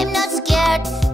I'm not scared.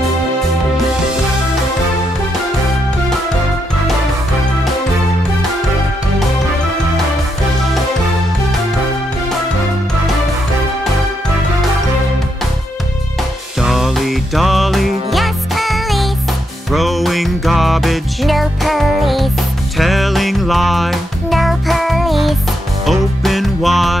Throwing garbage. No police. Telling lie. No police. Open wide.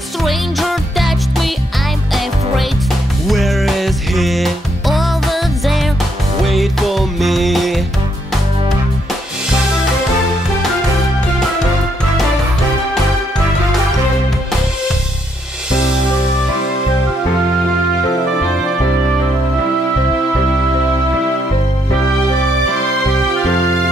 stranger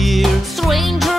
year. Stranger.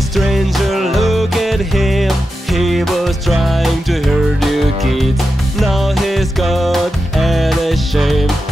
Stranger look at him. He was trying to hurt you kids. Now he's got and ashamed.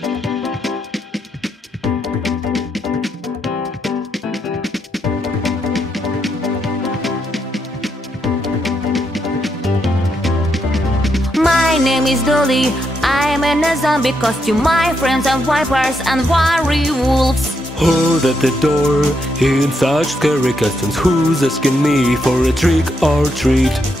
Name is Dolly. I'm in a zombie costume. My friends are vipers and werewolves. Hold at the door in such scary costumes. Who's asking me for a trick or treat?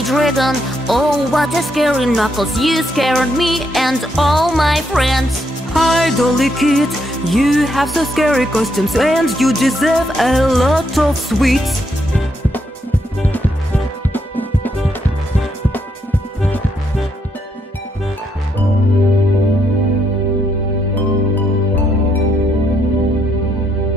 Dragon. Oh, what a scary knuckles. You scared me and all my friends. Hi, Dolly Kid. You have so scary costumes and you deserve a lot of sweets.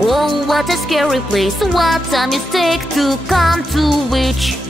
Oh, what a scary place. What a mistake to come to which.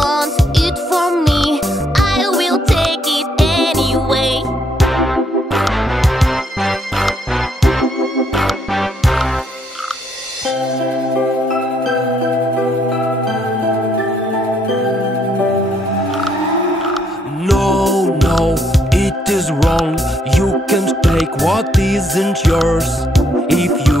isn't yours. If you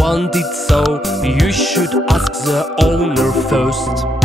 want it so You should ask the owner first.